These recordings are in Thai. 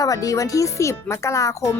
สวัสดีวันที่ 10 มกราคม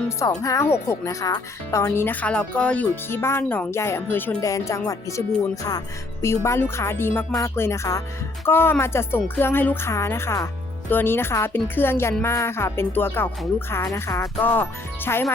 2566 นะคะ ตอนนี้นะคะเราก็อยู่ที่บ้านหนองใหญ่อำเภอชนแดนจังหวัดเพชรบูรณ์ค่ะ วิวบ้านลูกค้าดีมากๆเลยนะคะ ก็มาจัดส่งเครื่องให้ลูกค้านะคะ ตัวนี้นะคะเป็นเครื่องยันมาค่ะ เป็นตัวเก่าของลูกค้านะคะ ก็ใช้มา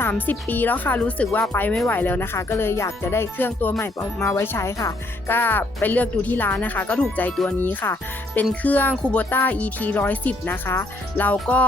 20-30 ปีแล้วค่ะ รู้สึกว่าไปไม่ไหวแล้วนะคะ ก็เลยอยากจะได้เครื่องตัวใหม่มาไว้ใช้ค่ะ ก็ไปเลือกดูที่ร้านนะคะ ก็ถูกใจตัวนี้ค่ะ เป็นเครื่อง Kubota ET 110นะคะ เราก็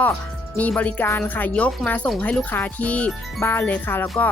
มีบริการค่ะยกมาส่งให้ลูกค้าที่บ้านเลยค่ะ แล้วก็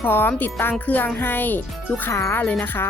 พร้อมติดตั้งเครื่องให้ลูกค้าเลยนะคะ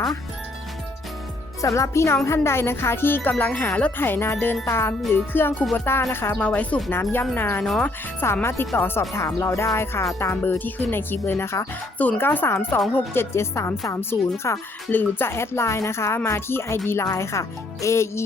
สำหรับพี่น้องท่านใดนะคะ ที่กำลังหารถไถนาเดินตาม หรือเครื่องคูโบต้านะคะ มาไว้สูบน้ำย่ำนาเนาะสามารถติดต่อสอบถามเราได้ค่ะ ตามเบอร์ที่ขึ้นในคลิปเลยนะคะ 0932677330 ค่ะ หรือจะแอดไลน์นะคะ มาที่ ID Line ค่ะ aek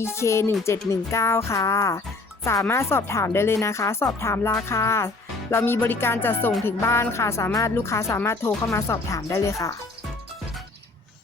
1719 ค่ะ สามารถสอบถามได้เลยนะคะ สอบถามราคา เรามีบริการจัดส่งถึงบ้านค่ะ สามารถลูกค้าสามารถโทรเข้ามาสอบถามได้เลยค่ะ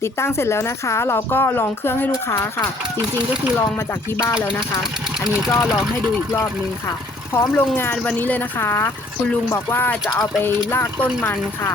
ติดตั้งเสร็จแล้วนะคะ เราก็ลองเครื่องให้ลูกค้าค่ะ จริงๆ ก็คือลองมาจากที่บ้านแล้วนะคะ อันนี้ก็ลองให้ดูอีกรอบนึงค่ะ พร้อมลงงานวันนี้เลยนะคะ คุณลุงบอกว่าจะเอาไปลากต้นมันค่ะ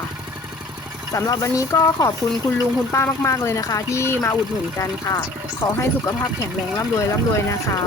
สำหรับวันนี้ก็ขอบคุณคุณลุงคุณป้ามากๆเลยนะคะ ที่มาอุดหนุนกันค่ะ ขอให้สุขภาพแข็งแรงร่ำรวยร่ำรวยนะคะ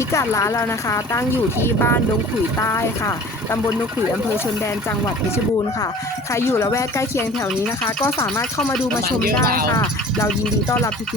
พิกัดร้านเรานะคะ ตั้งอยู่ที่บ้านดงขุยใต้ค่ะตำบลดงขุยอำเภอชนแดนจังหวัดเพชรบูรณ์ค่ะ ใครอยู่ละแวกใกล้เคียงแถวนี้นะคะ ก็สามารถเข้ามาดูมาชมได้ค่ะ เรายินดีต้อนรับทุก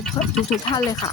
ทุกท่านเลยค่ะ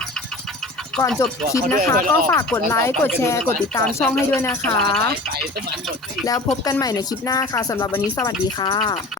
ก่อนจบคลิปนะคะ ก็ฝากกดไลค์กดแชร์ กดติดตามช่องให้ด้วยนะคะ แล้วพบกันใหม่ในคลิปหน้าค่ะสำหรับวันนี้สวัสดีค่ะ